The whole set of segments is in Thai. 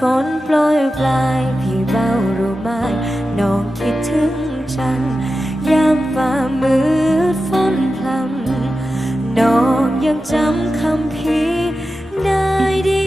ฝนโปรยปลายพี่เบารู้ไหมน้องคิดถึงฉัน ยามฝ่ามืดฝนพลำน้องยังจำคำพี่ได้ดี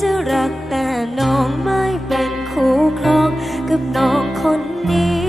จะรักแต่น้องไม่เป็นคู่ครองกับน้องคนนี้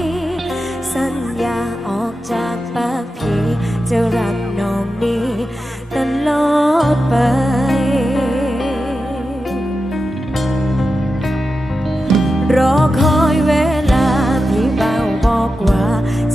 สัญญาออกจากปากพี่จะรักน้องนี้ตลอดไป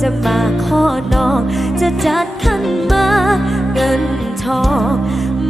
จะมาขอน้อง จะจัดขันมาเงินทอง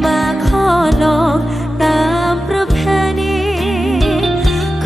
มาขอน้องตามประเพณี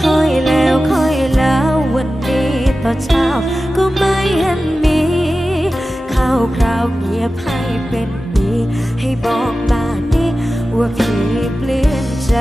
คอยแล้วคอยแล้ววันนี้ตอนเช้าก็ไม่เห็นมีข่าวคราวเงียบให้เป็นปีให้บอกมานี่ว่าพี่เปลี่ยนใจ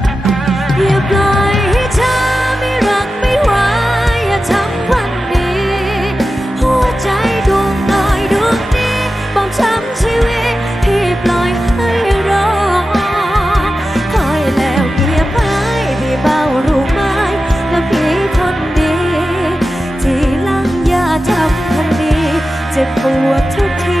เจ็บปวดทุกที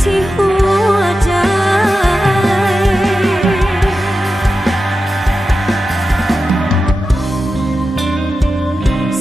ที่หัวใจ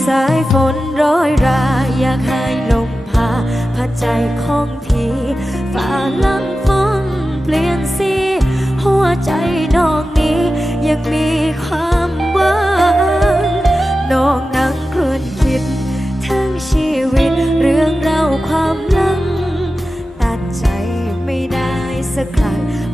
สายฝนร้อยราอยากให้ลมพาพัดใจของพี่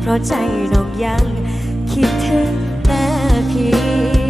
เพราะใจน้องยังคิดถึงแต่พี่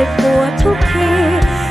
จ็บปวดทุกที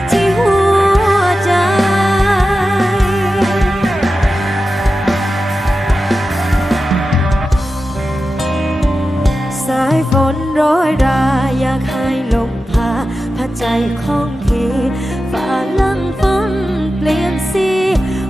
ที่หัวใจ สายฝนโรยรา อยากให้ลมพาพัดใจของพี่ฝ่าลังฝนเปลี่ยนสี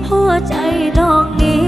หัวใจนองนี้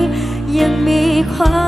ยังมีความ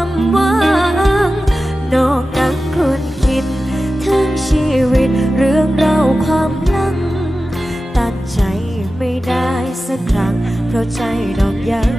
สักครั้ง เพราะใจดอกยัง